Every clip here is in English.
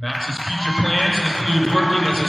Max's future plans include working as a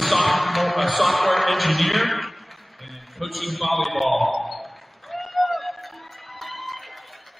software engineer and coaching volleyball.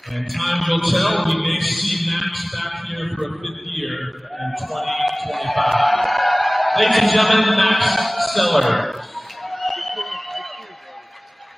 And time will tell, we may see Max back here for a fifth year in 2025. Ladies and gentlemen, Max Sellers.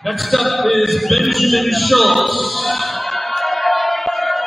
Next up is Benjamin Schultz.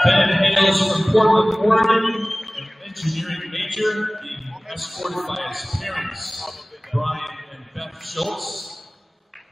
Ben hails from Portland, Oregon, engineering major, being escorted by his parents, Brian and Beth Schultz.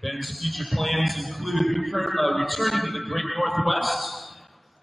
Ben's future plans include uh, returning to the Great Northwest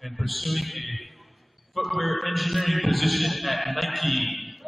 and pursuing a footwear engineering position at Nike.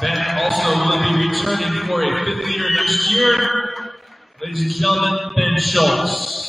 Ben also will be returning for a fifth year next year Ladies and gentlemen, Ben Schultz.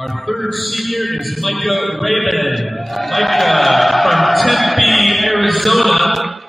Our third senior is Micah Raven. Micah from Tempe, Arizona,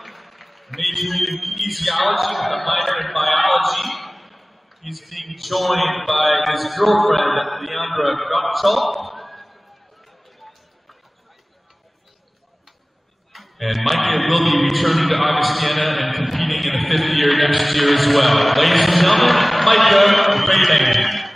majoring in kinesiology with a minor in biology. He's being joined by his girlfriend, Leandra Gottschalk, And Micah will be returning to Augustana and competing in the fifth year next year as well. Ladies and gentlemen, Micah Raymond.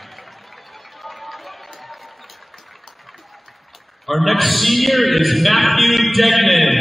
Our next senior is Matthew Degnan.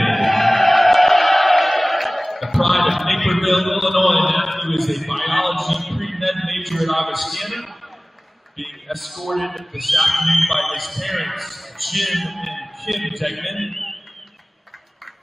The pride of Naperville, Illinois. Matthew is a biology pre-med major at Augustana, being escorted this afternoon by his parents, Jim and Kim Degnan.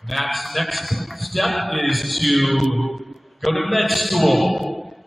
Matt's next step is to go to med school.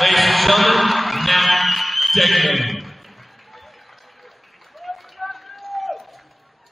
Ladies and gentlemen, Matt Degnan.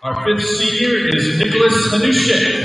Our fifth senior is Nicholas Hanushek.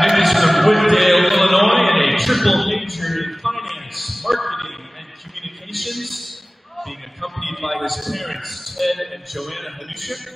Nick is from Wooddale, Illinois, and a triple major in finance, marketing, and communications, being accompanied by his parents, Ted and Joanna Hanushek.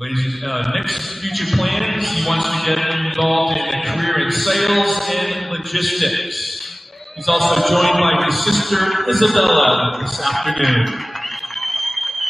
Ladies, uh, next future plans, he wants to get involved in a career in sales and logistics. He's also joined by his sister Isabella this afternoon.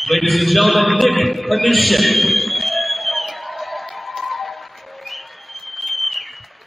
Ladies and gentlemen, Nick Hanushek.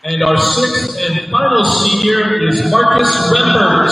And our sixth and final senior is Marcus Rembert.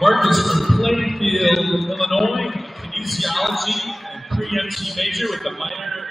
Marcus from Plainfield, Illinois, kinesiology and pre-MT major with a minor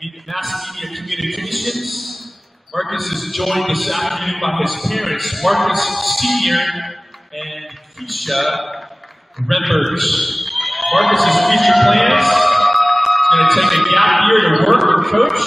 in mass media communications. Marcus is joined this afternoon by his parents, Marcus Sr. and Keisha Rembers. Marcus's future plans He's going to take a gap year to work and coach,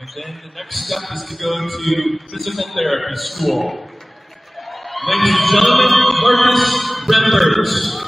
and then the next step is to go to physical therapy school. Ladies and gentlemen, Marcus Rembers.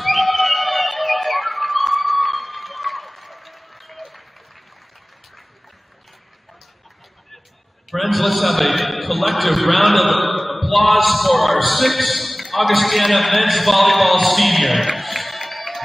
Friends, let's have a collective round of applause for our six Augustana men's volleyball seniors.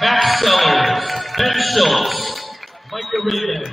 Max Sellers, Ben Schultz, Micah Raven,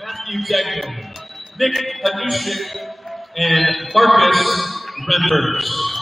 Matthew Degnan, Nick Hanushek, and Marcus Rembers.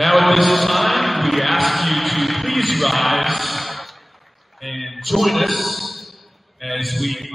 Now at this time, we ask you to please rise and join us as we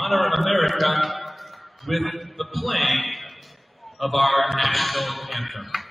with the playing of our national anthem.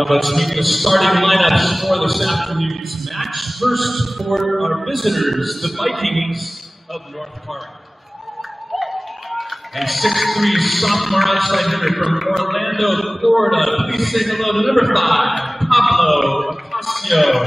Now let's meet the starting lineups for this afternoon's match. First, for our visitors, the Vikings of North Park. A 6'3 sophomore outside hitter from Orlando, Florida. Please say hello to number five, Pablo Ocasio.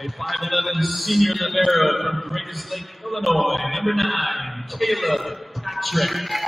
A 5'11 senior libero from Grayslake, Illinois. Number nine, Caleb Patrick.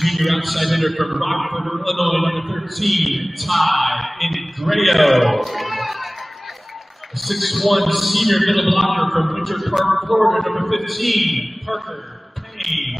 5'10 junior outside hitter from Rockford, Illinois, number 13, Ty Ingrao. A 6'1 senior middle blocker from Winter Park, Florida, number 15, Parker Payne.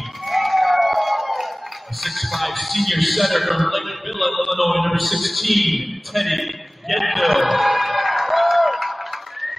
A 6'5 senior setter from Lake Villa, Illinois, number 16, Teddy Gendo.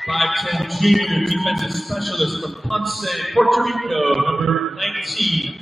5'10 junior defensive specialist from Ponce, Puerto Rico, number 19,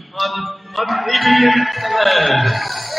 Adrian Perez.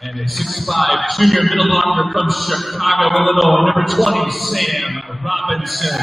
And a 6'5 junior middle blocker from Chicago, Illinois, number 20, Sam Robinson.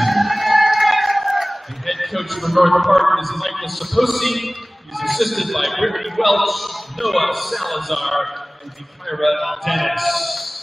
The head coach for North Park is Michael Saposi. He's assisted by Brittany Welch, Noah Salazar, and Kyra Dennis.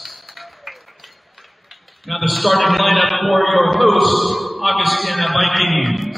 Now the starting lineup for your host, Augustana Vikings.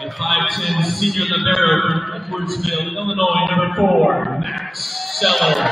A 5'10 senior libero from Edwardsville, Illinois, number four, Max Seller.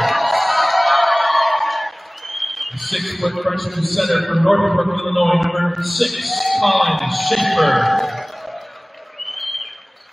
A six-foot freshman setter from Northbrook, Illinois, number six, Colin Schaefer.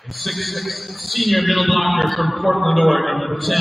A six-six senior middle blocker from Portland, Oregon, number 10,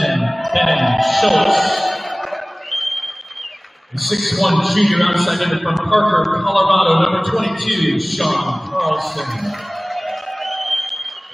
Ben Schultz. A 6'1 junior outside hitter from Parker, Colorado, number 22, Sean Carlson.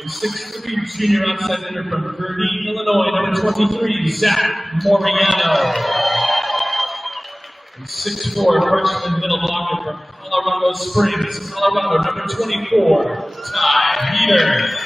A 6'3 junior outside hitter from Verdine, Illinois, number 23, Zach Moriano. A 6'4 freshman middle blocker from Colorado Springs, Colorado, number 24, Ty Peter.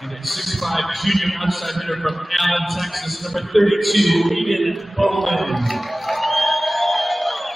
And a 6'5 junior outside hitter from Allen, Texas, number 32, Eden Bowman.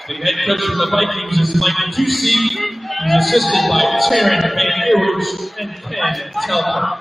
The head coach of the Vikings is Mike Ducey. He's assisted by Taryn Van Eruch and Ken Telfer.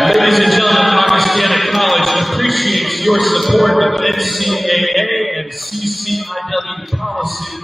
Ladies and gentlemen, Augustana College appreciates your support of NCAA and CCIW policy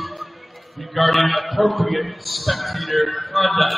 regarding appropriate spectator conduct.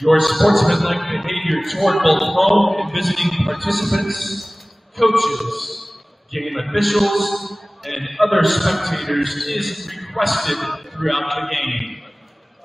Your sportsmanlike behavior toward both home and visiting participants coaches, game officials, and other spectators is requested throughout the game.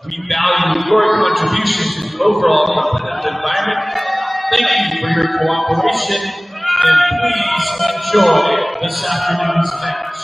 We value your contribution to the overall competitive environment. Thank you for your cooperation, and please enjoy this afternoon's match.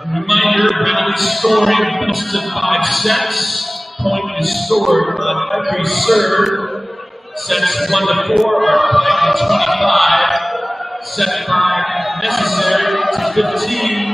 A reminder, Rally scoring best of five sets. Point is scored on every serve Sets 1 to 4 are playing to 25. Set 5 necessary to 15.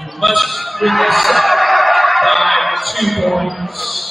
You must win the set by 2 points.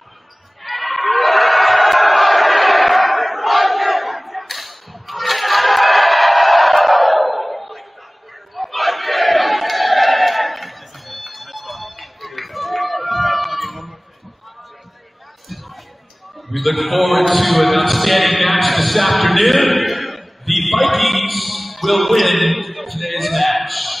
Look forward to an outstanding match this afternoon. The Vikings will win today's match.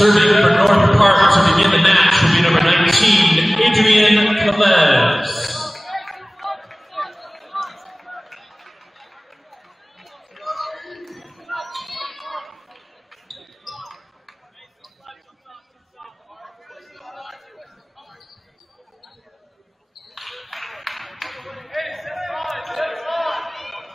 Serving for North Park to begin the match will be number 19, Adrian Calez.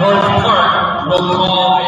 North Park will call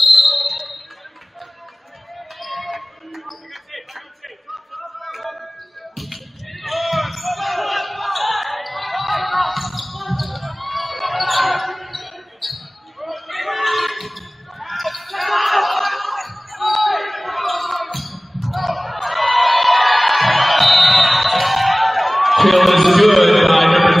understood by number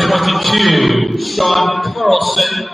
22, Sean Carlson,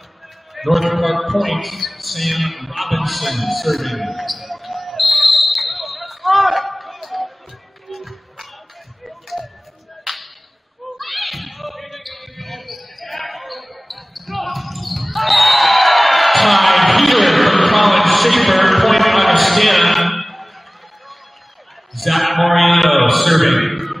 Zach Moriano serving.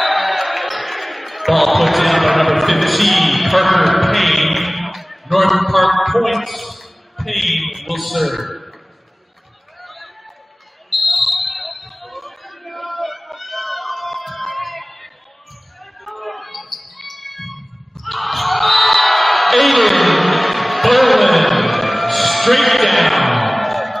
straight down.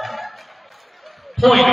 Point,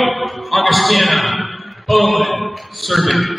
Augustana. Bowman, serving.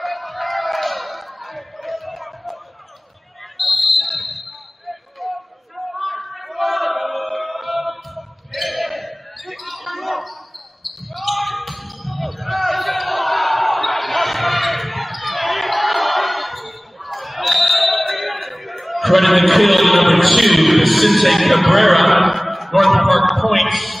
Running midfield, number two, Vicente Cabrera. North Park points,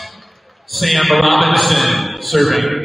Sam Robinson serving.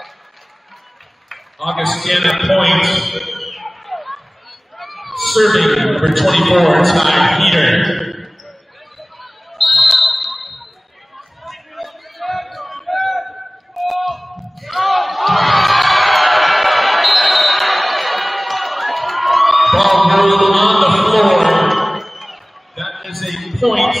points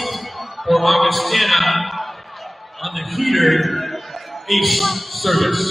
for Augustana on the heater ace service.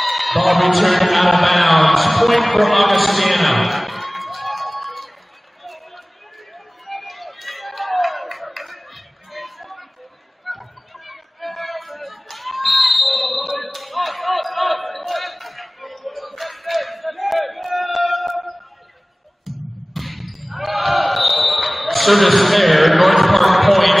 Service there, North Park Point.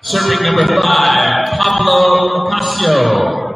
Serving number five, Pablo Casio.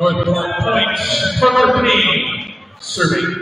North Park points for our team serving.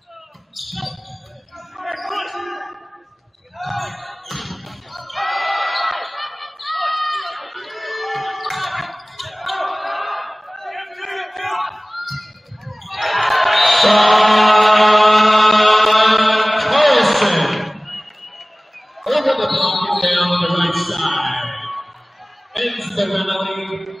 wins the rally,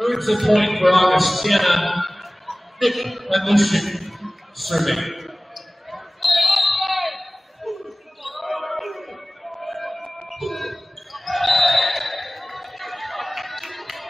earns a point for Augustana, Nick Revolution Survey.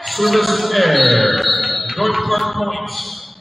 Service Air. North Park points.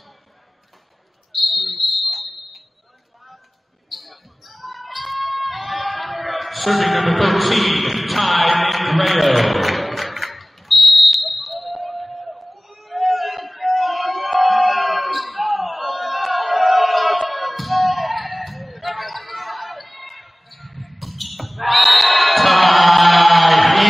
Serving number 13, Ty Rayo.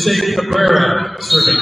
Vicente Cabrera serving.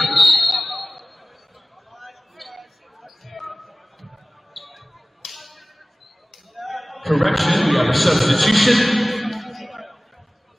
Correction, we have a substitution.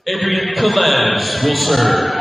Adrian Calez will serve.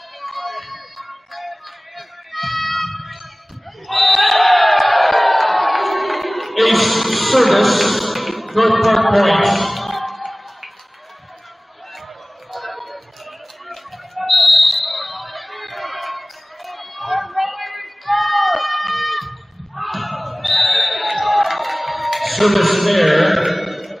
Service fair.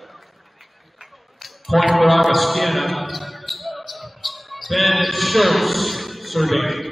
Point Baragas Ben Schultz serving.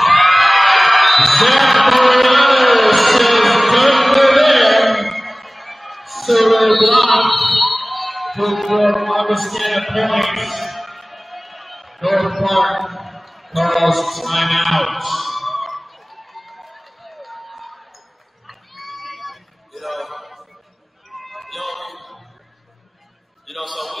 Credit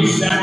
23,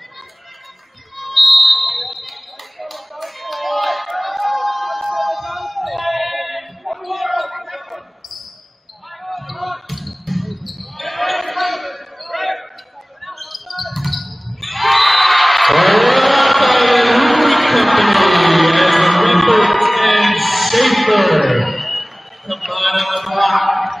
11 o'clock.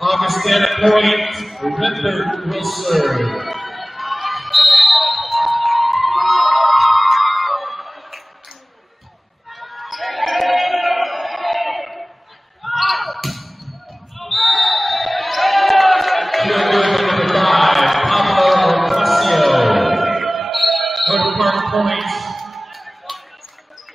Augustana point, Ritter will serve.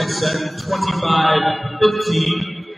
Hutchinson, 25-15.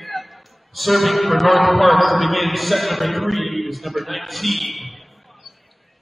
Serving for North Park to begin set number three is number 19,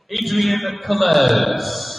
Adrian Calez.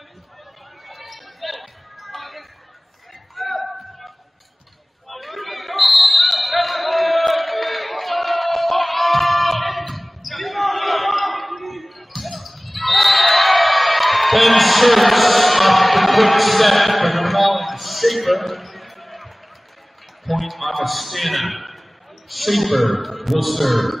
Schaefer will serve.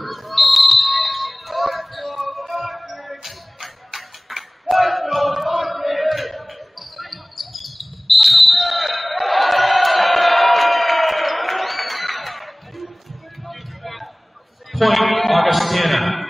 Point Augustana.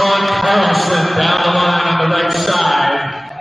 Sean Carlson down the line on the right side.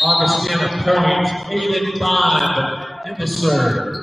Augustana Point, Aiden Bond in the serve.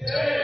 Ace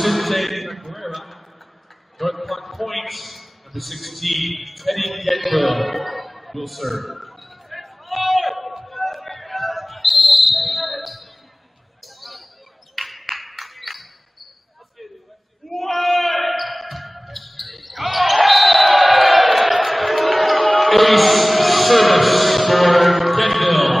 Ace service for Kenville.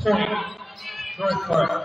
Point, North Park.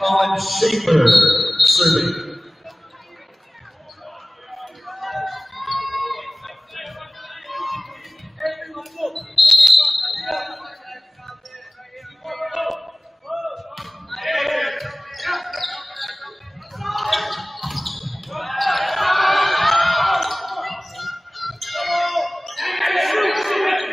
Colin Schaefer serving.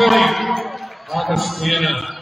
Cody, Marcus Vienna.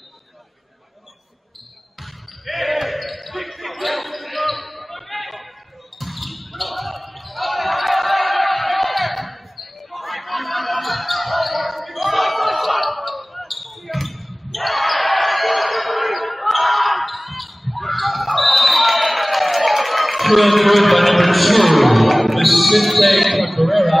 through by number two, Vicente Carrera.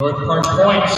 North Park points.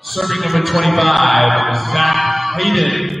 Serving number 25, Zach Hayden.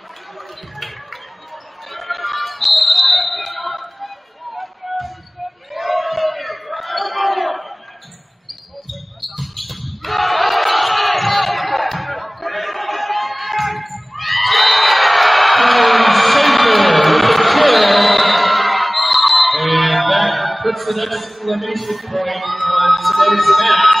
marks uh, the next exclamation point on today's match.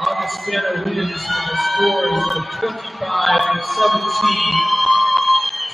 Augustana wins by scores of 25-17,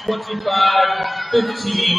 25-15,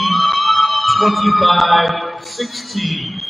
25-16.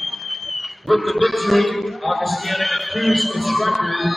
With the victory, Augustana improves its record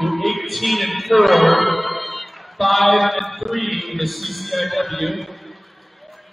to 18 and 4, 5 and 3 in the CCIW.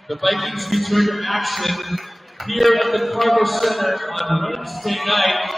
The Vikings return to action here at the Carver Center on Wednesday night.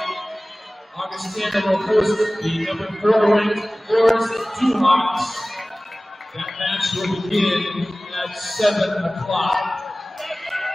Augustana will host the number four ranked Loras Duhawks. That match will begin at 7 o'clock.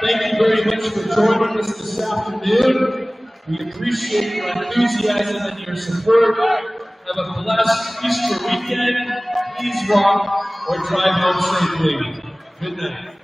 Thank you very much for joining us this afternoon. We appreciate your enthusiasm and your support. Have a blessed Easter weekend. Please walk or drive home safely. Good night.